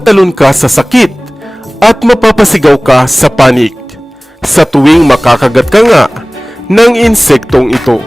mapapatalon ka sa sakit at mapapasigaw ka sa panik sa tuwing makakagat ka nga ng insektong ito.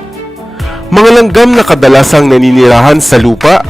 Mga langgam na kadalasang naninirahan sa lupa,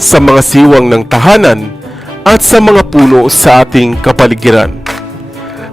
sa mga siwang ng tahanan, at sa mga puno sa ating kapaligiran.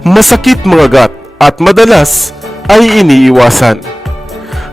Masakit mga gat at madalas ay iniiwasan.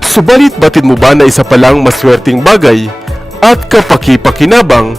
Subalit batid mo ba na isa palang maswerteng bagay at kapaki-pakinabang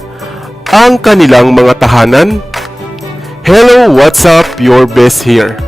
ang kanilang mga tahanan? Hello, what's up? Your best here.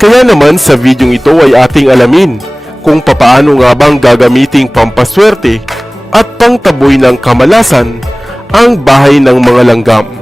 Kaya naman sa videong ito ay ating alamin kung papaano nga bang gagamiting pampaswerte at pangtaboy ng kamalasan ang bahay ng mga langgam.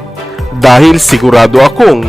Dahil sigurado akong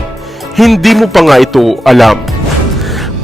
hindi mo pa nga ito alam.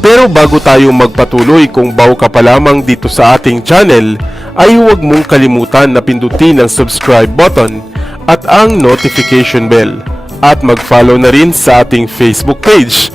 Pero bago tayo magpatuloy kung bago ka pa lamang dito sa ating channel, ay huwag mong kalimutan na pindutin ang subscribe button at ang notification bell at mag-follow na rin sa ating Facebook page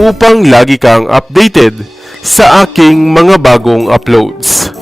upang lagi kang updated sa aking mga bagong uploads.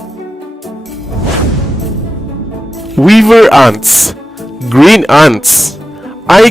Weaver ants, green ants, ay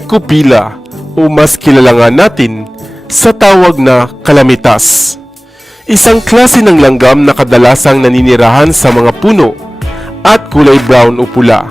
o mas kilala nga natin sa tawag na kalamitas. Isang klase ng langgam na kadalasang naninirahan sa mga puno at kulay brown o pula.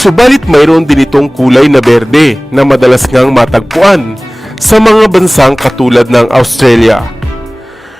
Subalit mayroon din itong kulay na berde na madalas ngang matagpuan sa mga bansang katulad ng Australia.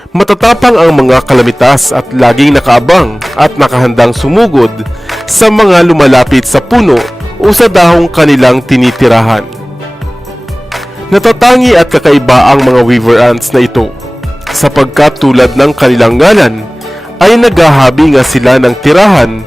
Matatapang ang mga kalamitas at laging nakaabang at nakahandang sumugod sa mga lumalapit sa puno o sa dahong kanilang tinitirahan. Natatangi at kakaiba ang mga weaver ants na ito sapagkat tulad ng kanilang ngalan ay naghahabi nga sila ng tirahan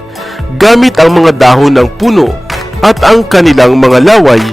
gamit ang mga dahon ng puno at ang kanilang mga laway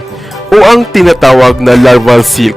o ang tinatawag na larval silk.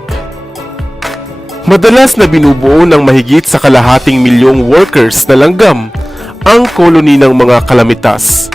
Madalas na binubuo ng mahigit sa kalahating milyong workers na langgam ang koloni ng mga kalamitas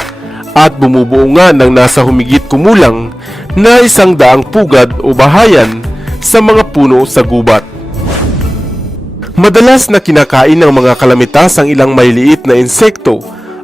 at bumubuo nga ng nasa humigit kumulang na isang daang pugad o bahayan sa mga puno sa gubat. Madalas na kinakain ng mga kalamitas ang ilang maliliit na insekto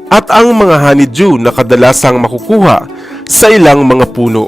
at ang mga honeydew na kadalasang makukuha sa ilang mga puno.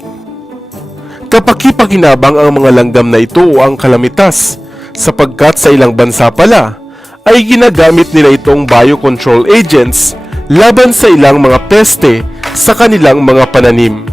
Kapakipakinabang ang mga langgam na ito o ang kalamitas sapagkat sa ilang bansa pala ay ginagamit nila itong biocontrol agents laban sa ilang mga peste sa kanilang mga pananim.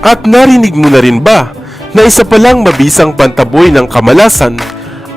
At narinig mo na rin ba na isa palang mabisang pantaboy ng kamalasan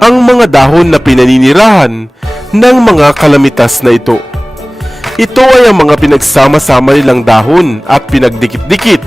ang mga dahon na pinaninirahan ng mga kalamitas na ito. Ito ay ang mga pinagsama-sama nilang dahon at pinagdikit-dikit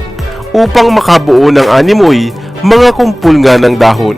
upang makabuo ng animoy mga kumpul nga ng dahon.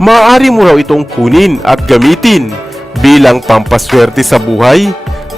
Maaari mo raw itong kunin at gamitin bilang pampaswerte sa buhay,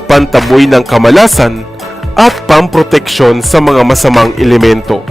pantaboy ng kamalasan, at pamproteksyon sa mga masamang elemento.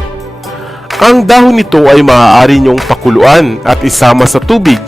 Ang dahon nito ay maaari niyong pakuluan at isama sa tubig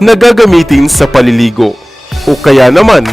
na gagamitin sa paliligo o kaya naman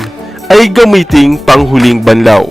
ay gamiting panghuling banlaw.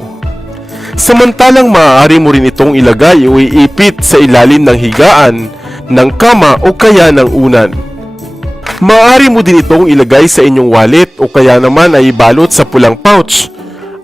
Samantalang maaari mo rin itong ilagay o iipit sa ilalim ng higaan, ng kama o kaya ng unan. Maaari mo din itong ilagay sa inyong wallet o kaya naman ay ibalot sa pulang pouch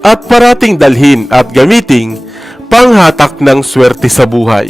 at parating dalhin at gamiting panghatak ng swerte sa buhay.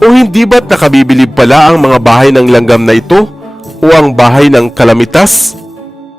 O hindi ba't nakabibilib pala ang mga bahay ng langgam na ito o ang bahay ng kalamitas?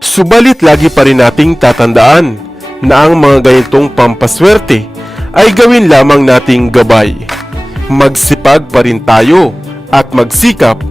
Subalit lagi pa rin nating tatandaan na ang mga ganitong pampaswerte ay gawin lamang nating gabay. Magsipag pa rin tayo at magsikap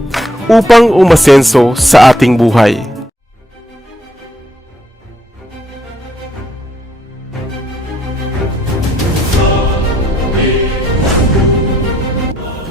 upang umasenso sa ating buhay.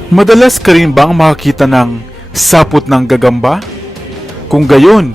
Madalas ka rin bang makakita ng sapot ng gagamba? Kung gayon,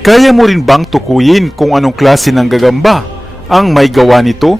kaya mo rin bang tukuyin kung anong klase ng gagamba ang may gawa nito?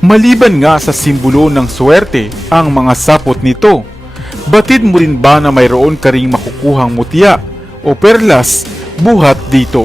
Maliban nga sa simbolo ng swerte ang mga sapot nito, batid mo rin ba na mayroon ka ring makukuhang mutya o perlas buhat dito?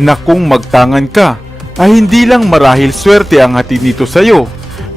Na kung magtangan ka, ay hindi lang marahil swerte ang hatid nito sa'yo,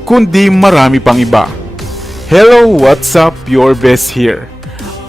kundi marami pang iba. Hello, what's up? Your best here.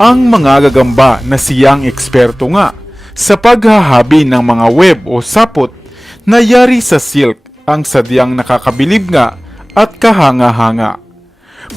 Ang mga gagamba na siyang eksperto nga sa paghahabi ng mga web o sapot na yari sa silk ang sadyang nakakabilib nga at kahanga-hanga.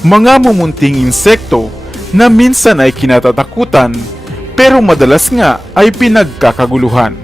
mga mumunting insekto na minsan ay kinatatakutan pero madalas nga ay pinagkakaguluhan.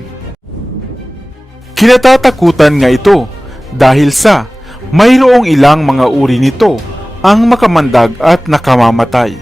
Kinatatakutan nga ito dahil sa mayroong ilang mga uri nito ang makamandag at nakamamatay.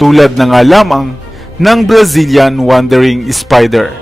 Tulad na nga lamang ng Brazilian Wandering Spider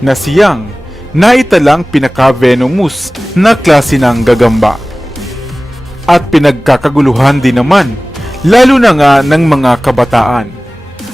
na siyang naitalang pinaka-venomous na klase ng gagamba. At pinagkakaguluhan din naman lalo na nga ng mga kabataan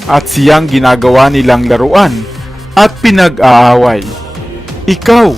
at siyang ginagawa nilang laruan at pinag-aaway. Ikaw,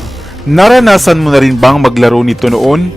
naranasan mo na rin bang maglaro nito noon?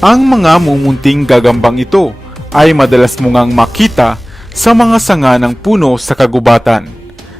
Ang mga mumunting gagambang ito ay madalas mo ngang makita sa mga sanga ng puno sa kagubatan,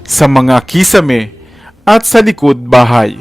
sa mga kisame at sa likod bahay,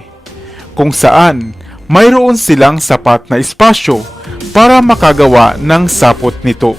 kung saan mayroon silang sapat na espasyo para makagawa ng sapot nito.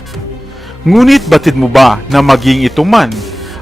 Ngunit batid mo ba na maging ito man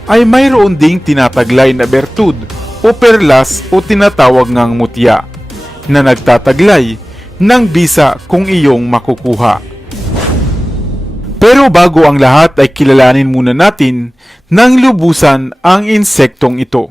ay mayroon ding tinataglay na bertud o perlas o tinatawag ngang mutya na nagtataglay ng bisa kung iyong makukuha. Pero bago ang lahat ay kilalanin muna natin ng lubusan ang insektong ito.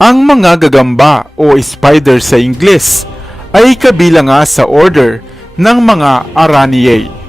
Ang mga gagamba o spider sa Ingles ay kabilang nga sa order ng mga Araniae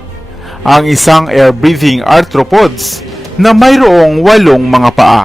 ang isang air-breathing arthropods na mayroong walong mga paa.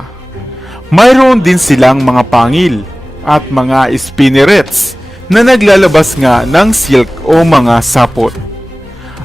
Mayroon din silang mga pangil at mga spinnerets na naglalabas nga ng silk o mga sapot.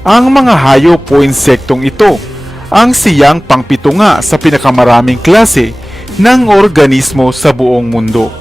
Ang mga hayop o insektong ito ang siyang pangpito nga sa pinakamaraming klase ng organismo sa buong mundo.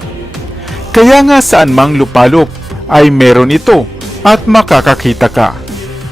Kaya nga saan mang lupalop ay meron ito at makakakita ka.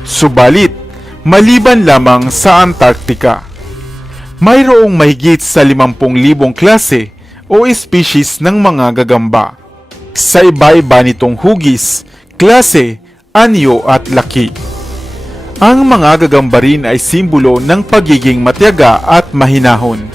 Subalit, maliban lamang sa Antarctica. Mayroong mahigit sa 50,000 klase o species ng mga gagamba. Sa iba-iba nitong hugis, klase, anyo at laki. Ang mga gagamba rin ay simbolo ng pagiging matyaga at mahinahon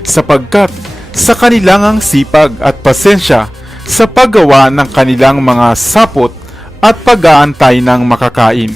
sapagkat sa kanilang ang sipag at pasensya sa paggawa ng kanilang mga sapot at pag-aantay ng makakain.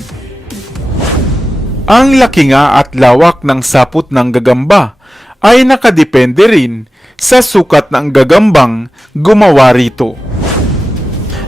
Ang laki nga at lawak ng sapot ng gagamba ay nakadepende rin sa sukat ng gagambang gumawa rito.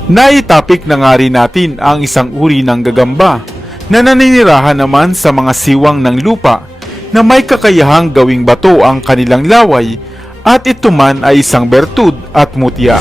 Naitapik na nga rin natin ang isang uri ng gagamba na naninirahan naman sa mga siwang ng lupa na may kakayahang gawing bato ang kanilang laway at ito man ay isang bertud at mutya.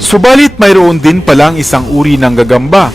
Subalit mayroon din palang isang uri ng gagamba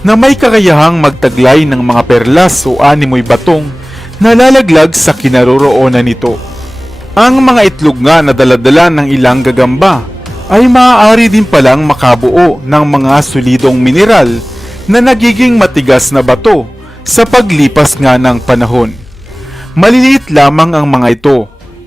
na may kakayahang magtaglay ng mga perlas o animoy batong na lalaglag sa kinaroroonan nito. Ang mga itlog nga na daladala ng ilang gagamba ay maaari din palang makabuo ng mga solidong mineral na nagiging matigas na bato sa paglipas nga ng panahon. Maliliit lamang ang mga ito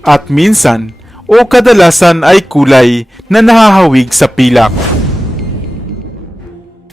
at minsan o kadalasan ay kulay na nahahawig sa pilak.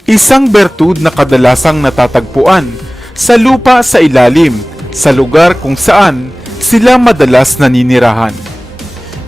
Isang bertud na kadalasang natatagpuan sa lupa sa ilalim sa lugar kung saan sila madalas naninirahan.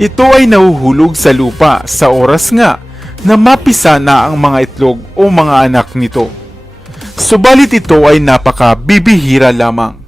Ito ay nahuhulog sa lupa sa oras nga na mapisa na ang mga itlog o mga anak nito. Subalit ito ay napaka bibihira lamang.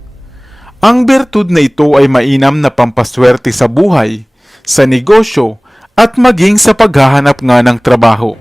Ang bertud na ito ay mainam na pampaswerte sa buhay, sa negosyo, at maging sa paghahanap nga ng trabaho.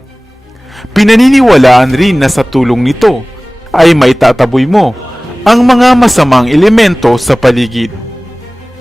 Pinaniniwalaan rin na sa tulong nito ay maitataboy mo ang mga masamang elemento sa paligid.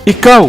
Ikaw,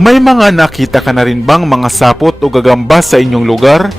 may mga nakita ka na rin bang mga sapot o gagamba sa inyong lugar?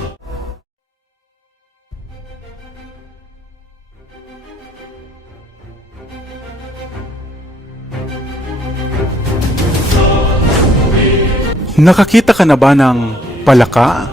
Nakakita ka na ba ng palaka?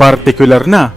Partikular na,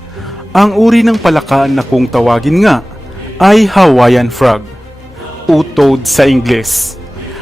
ang uri ng palaka na kung tawagin nga ay Hawaiian frog, o toad sa Ingles.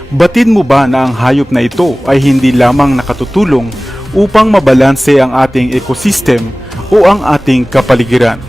Batid mo ba na ang hayop na ito ay hindi lamang nakatutulong upang mabalanse ang ating ecosystem o ang ating kapaligiran,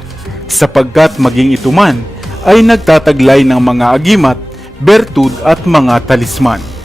sapagkat maging ito man ay nagtataglay ng mga agimat, bertud at mga talisman.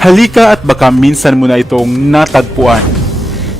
Halika at baka minsan mo na itong natagpuan.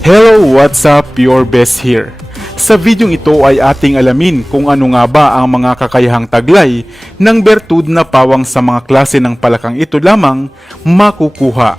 Hello, what's up? Your best here. Sa videong ito ay ating alamin kung ano nga ba ang mga kakayahang taglay ng bertud na pawang sa mga klase ng palakang ito lamang makukuha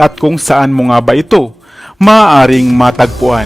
at kung saan mo nga ba ito maaaring matagpuan.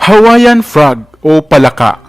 Hawaiian frog o palaka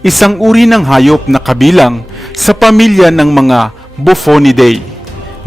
isang uri ng hayop na kabilang sa pamilya ng mga Buffonidae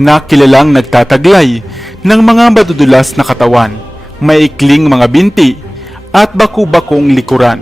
na kilalang nagtataglay ng mga madudulas na katawan, maikling mga binti at baku-bakong likuran.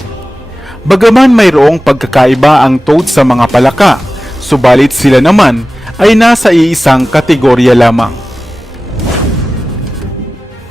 Bagaman mayroong pagkakaiba ang toad sa mga palaka, subalit sila naman ay nasa iisang kategorya lamang.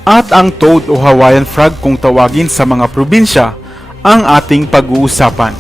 At ang toad o Hawaiian frog kung tawagin sa mga probinsya ang ating pag-uusapan.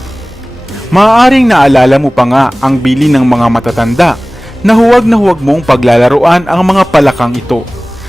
Maaaring naalala mo pa nga ang bili ng mga matatanda na huwag na huwag mong paglalaroan ang mga palakang ito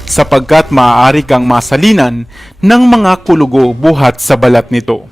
sapagkat maaari kang masalinan ng mga kulugo buhat sa balat nito.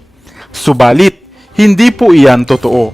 Subalit, hindi po iyan totoo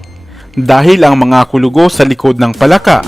dahil ang mga kulugo sa likod ng palaka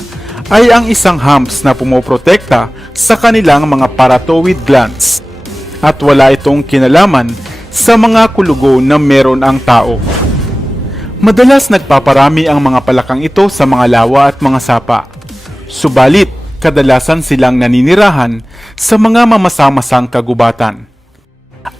ay ang isang humps na pumoprotekta sa kanilang mga paratowid glands at wala itong kinalaman sa mga kulugo na meron ang tao. Madalas nagpaparami ang mga palakang ito sa mga lawa at mga sapa. Subalit, kadalasan silang naninirahan sa mga mamasamasang kagubatan.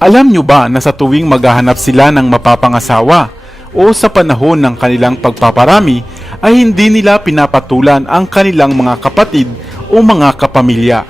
Alam nyo ba na sa tuwing maghahanap sila ng mapapangasawa o sa panahon ng kanilang pagpaparami ay hindi nila pinapatulan ang kanilang mga kapatid o mga kapamilya.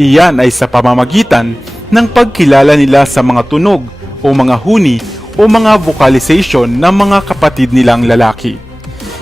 Iyan ay sa pamamagitan ng pagkilala nila sa mga tunog o mga huni o mga vocalization ng mga kapatid nilang lalaki.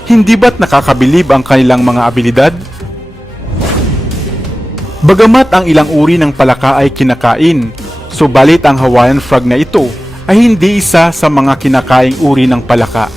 Hindi ba't nakakabilib ang kanilang mga abilidad? Bagamat ang ilang uri ng palaka ay kinakain, subalit ang Hawaiian frog na ito ay hindi isa sa mga kinakaing uri ng palaka.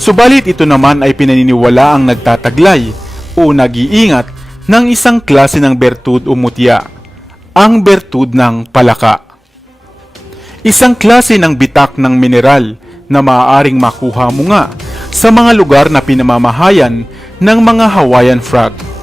Subalit ito naman ay pinaniniwala ang nagtataglay o nag-iingat ng isang klase ng bertud o mutya, ang bertud ng palaka. Isang klase ng bitak ng mineral na maaaring makuha mo nga sa mga lugar na pinamamahayan ng mga Hawaiian frog.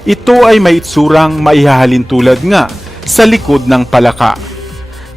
Ito ay may itsurang maihahalin tulad nga sa likod ng palaka.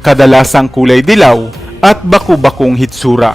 Kadalasang kulay dilaw at baku-bakong hitsura.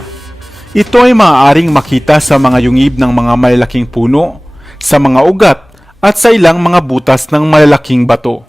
Ito ay maaaring makita sa mga yungib ng mga malalaking puno, sa mga ugat at sa ilang mga butas ng malalaking bato.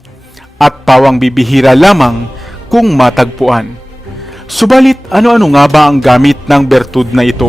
At pawang bibihira lamang kung matagpuan. Subalit ano-ano nga ba ang gamit ng bertud na ito?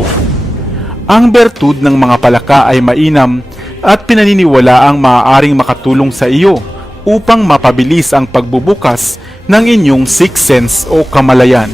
Ang bertud ng mga palaka ay mainam at pinaniniwala ang maaaring makatulong sa iyo upang mapabilis ang pagbubukas ng inyong sixth sense o kamalayan.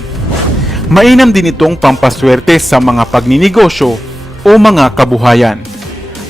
Mainam din itong pampaswerte sa mga pagninegosyo o mga kabuhayan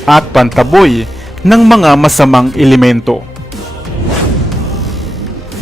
at pantaboy ng mga masamang elemento.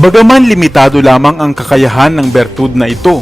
Bagaman limitado lamang ang kakayahan ng bertud na ito,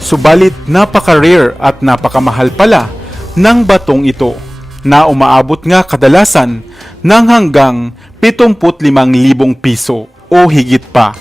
subalit napaka-rare at napakamahal pala ng batong ito na umaabot nga kadalasan ng hanggang 75,000 piso o higit pa.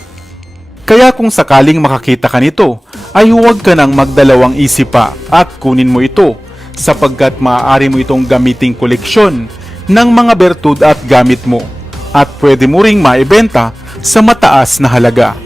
Kaya kung sakaling makakita ka nito, ay huwag ka nang magdalawang isip pa at kunin mo ito sapagkat maaari mo itong gamiting koleksyon ng mga bertud at gamit mo at pwede mo ring maibenta sa mataas na halaga.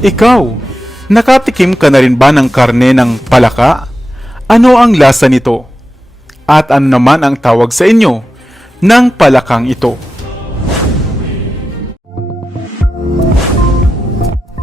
Ikaw, nakatikim ka na rin ba ng karne ng palaka? Ano ang lasa nito? At ano naman ang tawag sa inyo ng palakang ito?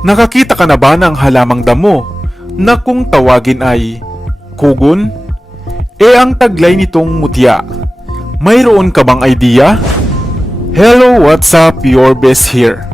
Nakakita ka na ba ng halamang damo na kung tawagin ay kugon? E ang taglay nitong mutya. Mayroon ka bang idea? Hello, what's up? Your best here.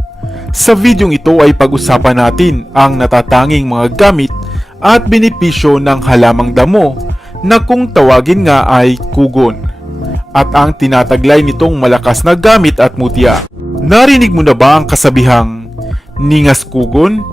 Sa videong ito ay pag-usapan natin ang natatanging mga gamit at benepisyo ng halamang damo na kung tawagin nga ay kugon at ang tinataglay nitong malakas na gamit at mutya. Narinig mo na ba ang kasabihang ningas kugon?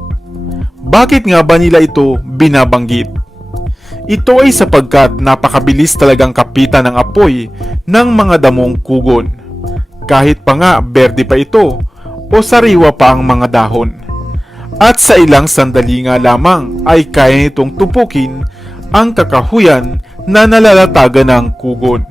Bakit nga ba nila ito binabanggit? Ito ay sapagkat napakabilis talagang kapitan ng apoy ng mga damong kugon. Kahit pa nga berde pa ito o sariwa pa ang mga dahon. At sa ilang sandali nga lamang ay kaya nitong tupukin ang kakahuyan na nalalatagan ng kugon.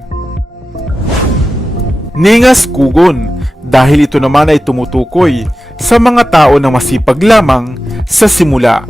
Ningas kugon dahil ito naman ay tumutukoy sa mga tao na masipag lamang sa simula.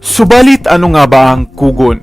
Subalit ano nga ba ang kugon?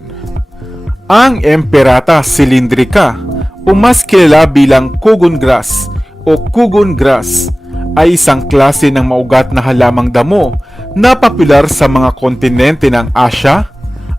Ang Emperata cylindrica o mas kilala bilang kugon grass o kugon grass ay isang klase ng maugat na halamang damo na popular sa mga kontinente ng Asia,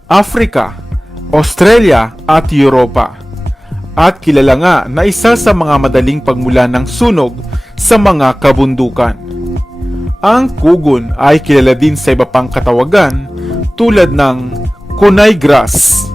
Africa, Australia at Europa. At kilala nga na isa sa mga madaling pagmula ng sunog sa mga kabundukan. Ang kugon ay kilala din sa iba pang katawagan tulad ng kunay grass,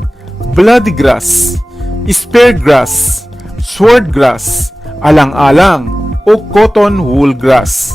bloody grass, spear grass, sword grass, alang-alang o cotton wool grass.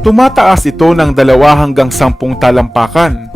Tumataas ito ng dalawa hanggang sampung talampakan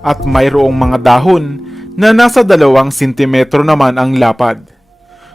at mayroong mga dahon na nasa dalawang sentimetro naman ang lapad.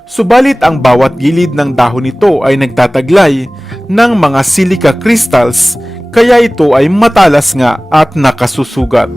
Subalit ang bawat gilid ng dahon nito ay nagtataglay ng mga silica crystals kaya ito ay matalas nga at nakasusugat.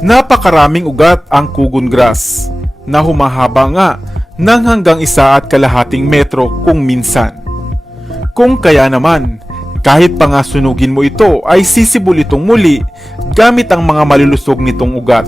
Napakaraming ugat ang kugon grass na humahaba nga ng hanggang isa at kalahating metro kung minsan. Kung kaya naman, kahit pa nga mo ito ay sisibol itong muli gamit ang mga malulusog nitong ugat.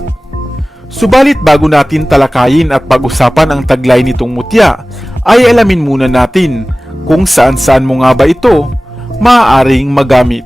Subalit bago natin talakayin at pag-usapan ang taglay nitong mutya, ay alamin muna natin kung saan saan mo nga ba ito maaaring magamit.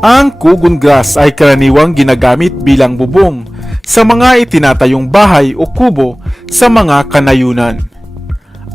Ang kugon grass ay karaniwang ginagamit bilang bubong sa mga itinatayong bahay o kubo sa mga kanayunan.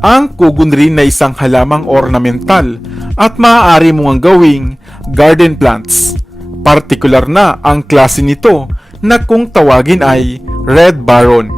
Ang kugon rin na isang halamang ornamental at maaari mong gawing garden plants. Partikular na ang klase nito na kung tawagin ay red baron.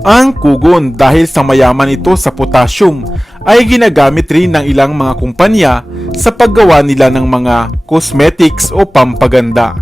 Ang kugon dahil sa mayaman ito sa potassium ay ginagamit rin ng ilang mga kumpanya sa paggawa nila ng mga cosmetics o pampaganda.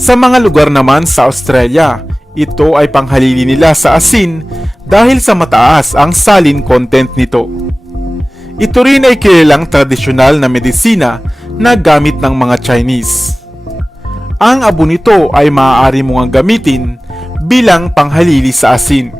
Sa mga lugar naman sa Australia, ito ay panghalili nila sa asin dahil sa mataas ang saline content nito. Ito rin ay kilalang tradisyonal na medisina na gamit ng mga Chinese. Ang abo nito ay maaari mong gamitin bilang panghalili sa asin.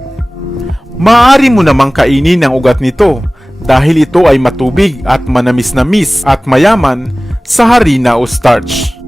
Maaari mo namang kainin ang ugat nito dahil ito ay matubig at manamis-namis at mayaman sa harina o starch.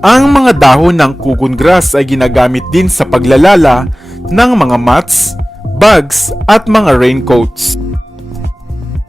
Ang mga dahon ng kugon grass ay ginagamit din sa paglalala ng mga mats, bags at mga raincoats.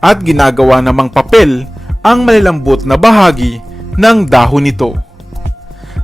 At ginagawa namang papel ang malalambot na bahagi ng dahon nito.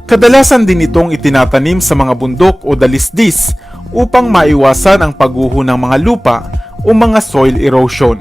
Kadalasan din itong itinatanim sa mga bundok o dalisdis upang maiwasan ang pagguho ng mga lupa o mga soil erosion.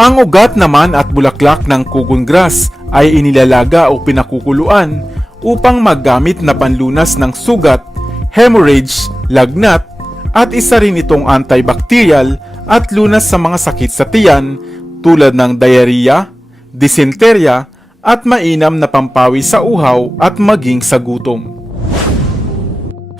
Ang ugat naman at bulaklak ng kugon grass ay inilalaga o pinakukuluan upang magamit na panlunas ng sugat, hemorrhage, lagnat, at isa rin itong antibacterial at lunas sa mga sakit sa tiyan tulad ng diarrhea, dysenteria, at mainam na pampawi sa uhaw at maging sa gutom.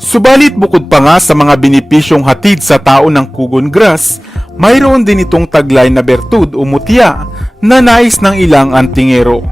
Subalit bukod pa nga sa mga benepisyong hatid sa tao ng kugon grass, mayroon din itong taglay na bertud o mutya na nais ng ilang antingero.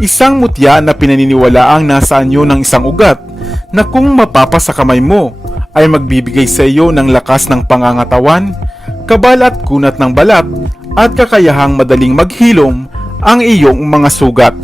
Isang mutya na pinaniniwalaang nasa anyo ng isang ugat na kung mapapa sa kamay mo ay magbibigay sa iyo ng lakas ng pangangatawan, kabal at kunat ng balat at kakayahang madaling maghilom ang iyong mga sugat.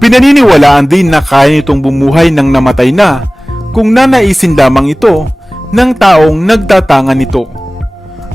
Pinaniniwalaan din na kaya nitong bumuhay ng namatay na kung nanaisin lamang ito ng taong nagtatangan nito.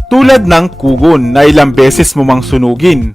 Tulad ng kugon na ilang beses mo mang sunugin,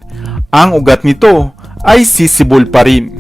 ang ugat nito ay sisibol pa rin.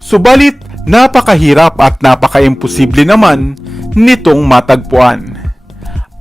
Subalit, napakahirap at napaka-imposible naman nitong matagpuan.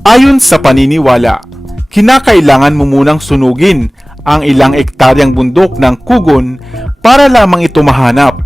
Ayon sa paniniwala, kinakailangan mo munang sunugin ang ilang ektaryang bundok ng kugon para lamang ito mahanap.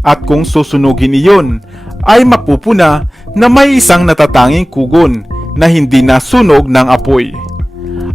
At kung susunugin iyon, ay mapupuna na may isang natatanging kugon na hindi nasunog ng apoy.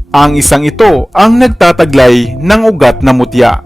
Ang isang ito ang nagtataglay ng ugat na mutya.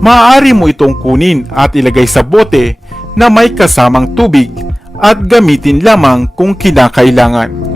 Maaari mo itong kunin at ilagay sa bote na may kasamang tubig at gamitin lamang kung kinakailangan.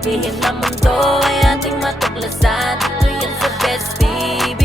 Lihim na mundo ay ating matuklasan. Dito yan sa Best TV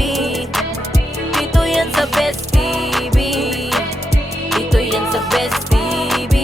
Dito yan sa Best TV Dito yan sa Best TV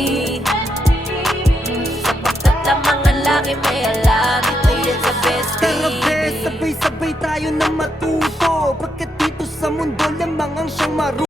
Sapagkat ang laki may alam. Dito yan sa Best Tara TV be, sabay-sabay tayo na